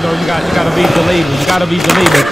gotta be believers. You gotta be believed.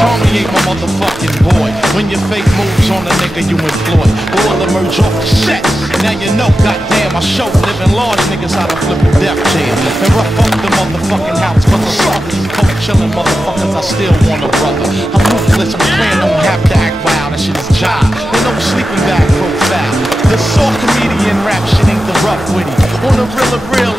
Tommy ain't my motherfucking boy. When your fake moves on the nigga you employ, will emerge off the set. Now you know, goddamn, I show living large niggas how to flip a death chair and rough up the motherfucking house. But the soft, cold chillin' motherfuckers, I still want a brother. I'm ruthless, I'm clear, don't have to act wild. That shit is job. There's no sleeping bag profile. The soft comedian rap shit ain't the rough witty. On the real of real,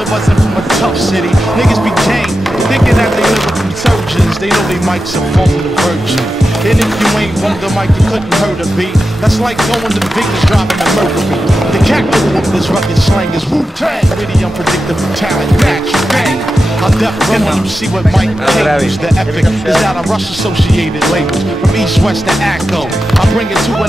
it wasn't from a tough city. Niggas became thinking that they live from surgeons. They know they mics are form of the virgin. And if you ain't from the mic, you couldn't hurt a beat. That's like going to Vegas driving a Mercury. The capital of this rugged slang is Wu-Tang. Witty, unpredictable talent, natural bang. I deaf row when you see what Mike Tables, the epic is out of Rush associated labels from East West to Atco. I bring it to a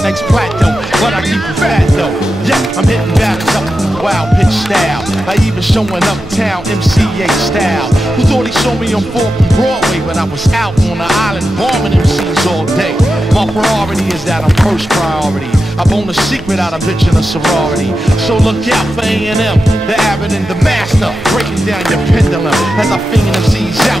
next plateau, but I keep it fat though. Yeah, I'm hitting back up wild style. I even showing uptown MCA style. Who thought he saw me on 4th and Broadway when I was out on the island bombing MCs all day? My priority is that I'm first priority. I bone a secret out of bitch in a sorority. So look out for A&M, the Abbott and the Master, breaking down your pendulum as I finger MCs out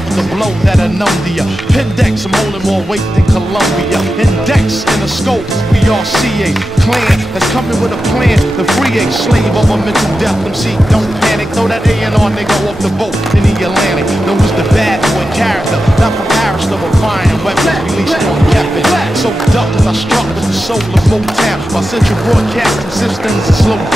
with the blow that are numb to ya. Pendex, I'm holding more weight than Columbia. Index in the scope, BRCA clan that's coming with a plan. The free a slave of a mental death MC. Don't panic, throw that A&R nigga off the boat in the Atlantic. Know who's the bad boy character, not from Paris, no flying weapons released on Kevin. So duck as I struck with the soul of Motown. My central broadcasting systems are slowed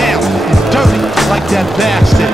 down and dirty like that bastard.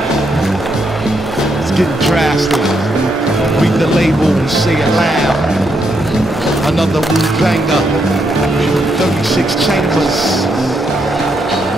It's getting drastic. Read the label and say it loud. Another Wu banger. 36 chambers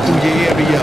through your area.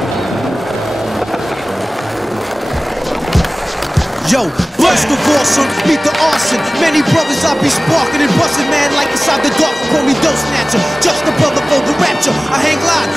Yo, burst of awesome, beat the arson. Many brothers I be sparking and busting, man, like inside the dark. Call me dope snatcher, just a brother for the rapture. I hang live,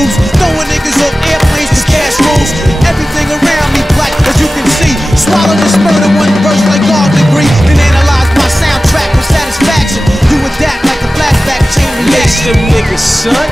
loops. Throwing niggas off airplanes with cash rules. Everything around me black, as you can see. Swallow this murder one verse like God degree. Then analyze my soundtrack with satisfaction. With that like a flashback chain reaction. them niggas, son.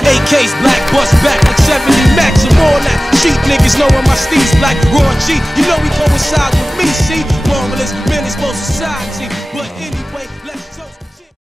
AK's black bust back like 70 max and all that. Cheap niggas knowing my steez black. Raw G, you know we coincide with me, see? Marvelous, man, exposed society.